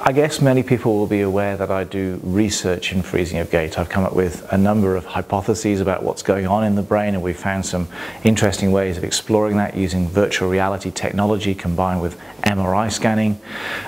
I guess many people will be aware that I do research in freezing of gait. I've come up with a number of hypotheses about what's going on in the brain and we've found some interesting ways of exploring that using virtual reality technology combined with MRI scanning.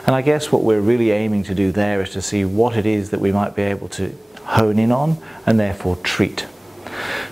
And I guess what we're really aiming to do there is to see what it is that we might be able to hone in on and therefore treat.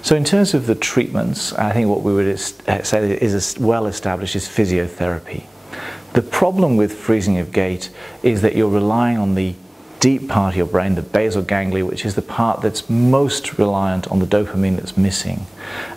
So in terms of the treatments, I think what we would say is well established is physiotherapy. The problem with freezing of gait is that you're relying on the deep part of your brain, the basal ganglia, which is the part that's most reliant on the dopamine that's missing.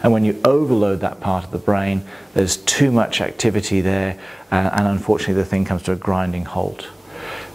And when you overload that part of the brain, there's too much activity there, uh, and unfortunately the thing comes to a grinding halt.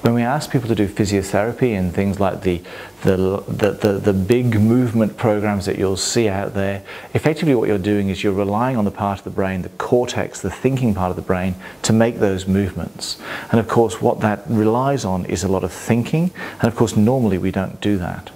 When we ask people to do physiotherapy and things like the, the, the, the, the big movement programs that you'll see out there, effectively what you're doing is you're relying on the part of the brain, the cortex, the thinking part of the brain, to make those movements. And of course, what that relies on is a lot of thinking, and of course, normally we don't do that.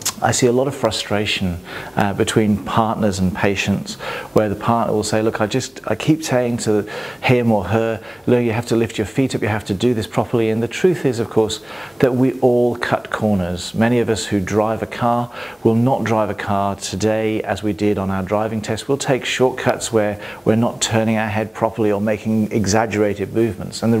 I see a lot of frustration uh, between partners and patients where the partner will say, look, I just, I keep saying to him or her, look, you have to lift your feet up, you have to do this properly. And the truth is, of course, that we all cut corners. Many of us who drive a car will not drive a car today as we did on our driving test. We'll take shortcuts where we're not turning our head properly or making exaggerated movements. And the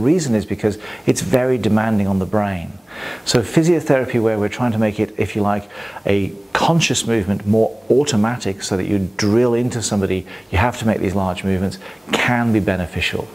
reason is because it's very demanding on the brain. So physiotherapy where we're trying to make it, if you like, a conscious movement more automatic so that you drill into somebody, you have to make these large movements, can be beneficial.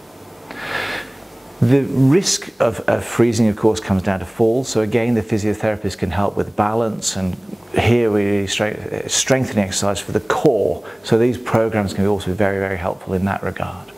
The risk of, of, freezing, of course, comes down to falls. So again, the physiotherapist can help with balance and here we strengthening exercise for the core. So these programs can also be also very, very helpful in that regard.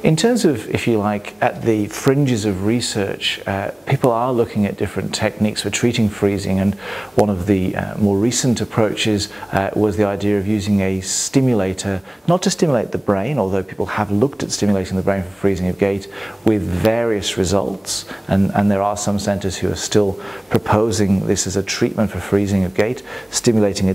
In terms of, if you like, at the fringes of research, uh, people are looking at different techniques for treating freezing and one of the uh, more recent approaches uh, was the idea of using a stimulator, not to stimulate the brain, although people have looked at stimulating the brain for freezing of gait with various results. And, and there are some centres who are still proposing this as a treatment for freezing of gait, stimulating a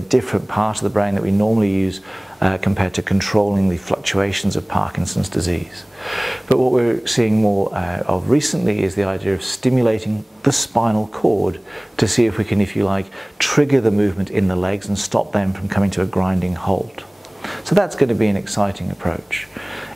different part of the brain that we normally use uh, compared to controlling the fluctuations of Parkinson's disease. But what we're seeing more uh, of recently is the idea of stimulating the spinal cord to see if we can, if you like, trigger the movement in the legs and stop them from coming to a grinding halt. So that's going to be an exciting approach.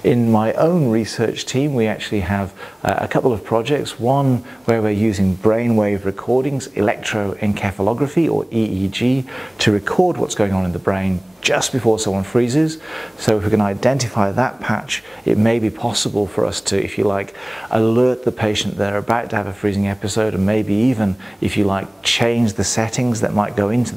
In my own research team, we actually have uh, a couple of projects. One where we're using brainwave recordings, electroencephalography or EEG, to record what's going on in the brain just before someone freezes. So if we can identify that patch, it may be possible for us to, if you like, alert the patient they're about to have a freezing episode and maybe even, if you like, change the settings that might go into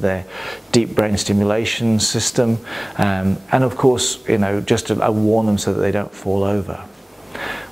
their deep brain stimulation system. Um, and of course, you know, just to uh, warn them so that they don't fall over.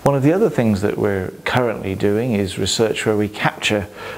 One of the other things that we're currently doing is research where we capture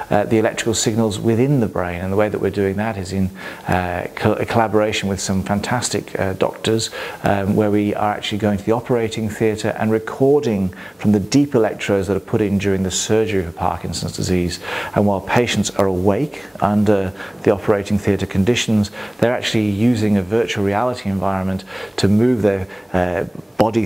uh, the electrical signals within the brain. And the way that we're doing that is in uh, co collaboration with some fantastic uh, doctors um, where we are actually going to the operating theatre and recording from the deep electrodes that are put in during the surgery for Parkinson's disease. And while patients are awake under the operating theatre conditions they're actually using a virtual reality environment to move their uh, body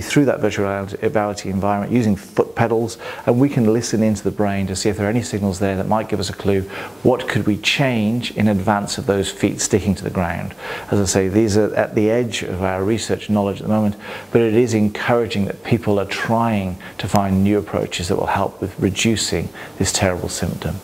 through that virtual reality environment using foot pedals. And we can listen into the brain to see if there are any signals there that might give us a clue what could we change in advance of those feet sticking to the ground. As I say, these are at the edge of our research knowledge at the moment, but it is encouraging that people are trying to find new approaches that will help with reducing this terrible symptom.